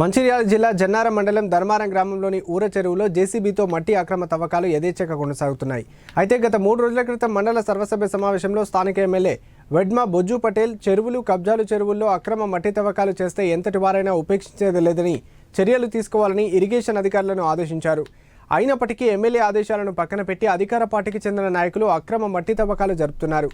మంచిర్యాల జిల్లా జన్నారం మండలం ధర్మారం గ్రామంలోని ఊర చెరువులో జేసీబీతో మట్టి అక్రమ తవ్వకాలు యథేచ్ఛగా కొనసాగుతున్నాయి. అయితే గత మూడు రోజుల క్రితం మండల సర్వసభ్య సమావేశంలో స్థానిక ఎమ్మెల్యే వెడ్మా బొజ్జు పటేల్ చెరువులు కబ్జాలు చెరువుల్లో అక్రమ మట్టి తవ్వకాలు చేస్తే ఎంతటి వారైనా ఉపేక్షించేది లేదని చర్యలు తీసుకోవాలని ఇరిగేషన్ అధికారులను ఆదేశించారు. అయినప్పటికీ ఎమ్మెల్యే ఆదేశాలను పక్కన పెట్టి అధికార పార్టీకి చెందిన నాయకులు అక్రమ మట్టి తవ్వకాలు జరుపుతున్నారు.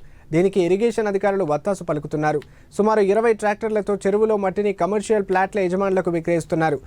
దీనికి ఇరిగేషన్ అధికారులు వత్తాసు పలుకుతున్నారు. సుమారు ఇరవై ట్రాక్టర్లతో చెరువులో మట్టిని కమర్షియల్ ప్లాట్ల యజమానులకు విక్రయిస్తున్నారు.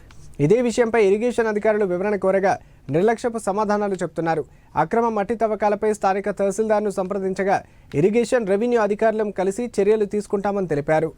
ఇదే విషయంపై ఇరిగేషన్ అధికారులు వివరణ కోరగా నిర్లక్ష్యపు సమాధానాలు చెప్తున్నారు. అక్రమ మట్టి తవ్వకాలపై స్థానిక తహసీల్దార్ను సంప్రదించగా ఇరిగేషన్ రెవెన్యూ అధికారులను కలిసి చర్యలు తీసుకుంటామని తెలిపారు.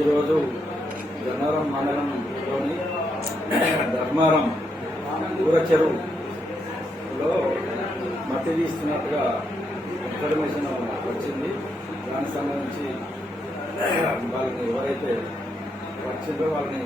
ఈరోజు గన్నారం మండలంలోని ధర్మారం ఊర చెరువులో మట్టి తీస్తున్నట్టుగా ఇన్ఫర్మేషన్ వచ్చింది. దానికి సంబంధించి వాళ్ళని ఎవరైతే వచ్చిందో వాళ్ళని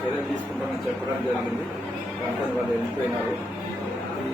చర్యలు తీసుకుంటామని చెప్పడం జరిగింది. దాంతో వాళ్ళు వెళ్ళిపోయినారు. ఈ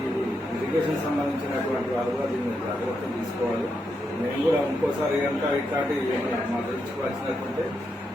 ఇరిగేషన్ సంబంధించినటువంటి వాళ్ళు కూడా దీన్ని జాగ్రత్తలు తీసుకోవాలి. మేము కూడా ఇంకోసారి కనుక ఇట్లాంటి ఏమైనా మా దృష్టికి వచ్చినట్టుంటే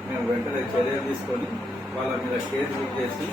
మేము వెంటనే చర్యలు తీసుకొని వాళ్ళ మీద కేసు బుక్ చేసి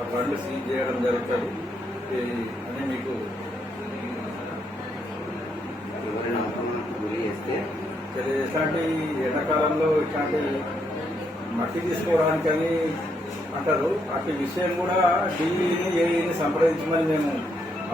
ఆ ఫండ్ సీజ్ చేయడం జరుగుతుంది. అని మీకు ఇట్లాంటి ఎండాకాలంలో ఇట్లాంటి మట్టి తీసుకోవడానికని అంటారు. అటు విషయం కూడా ఢిల్లీని ఏఈని సంప్రదించమని మేము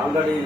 ఆల్రెడీ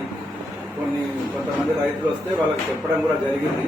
కొన్ని కొంతమంది రైతులు వస్తే వాళ్ళకి చెప్పడం కూడా జరిగింది.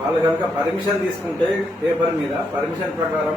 వాళ్ళు కనుక పర్మిషన్ తీసుకుంటే పేపర్ మీద పర్మిషన్ ప్రకారం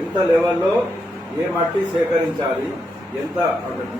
ఎంత లెవెల్లో ఏ మట్టి సేకరించాలి ఎంత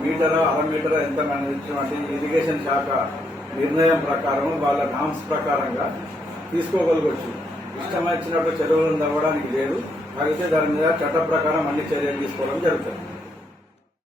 మీటరా అర మీటరా ఎంత మనటువంటి ఇరిగేషన్ శాఖ నిర్ణయం ప్రకారం వాళ్ళ నామ్స్ ప్రకారంగా తీసుకోగలగొచ్చు. ఇష్టం వచ్చినట్టు చెరువులను తవ్వడానికి లేదు. అయితే దాని మీద చట్ట ప్రకారం అన్ని చర్యలు తీసుకోవడం జరుగుతుంది.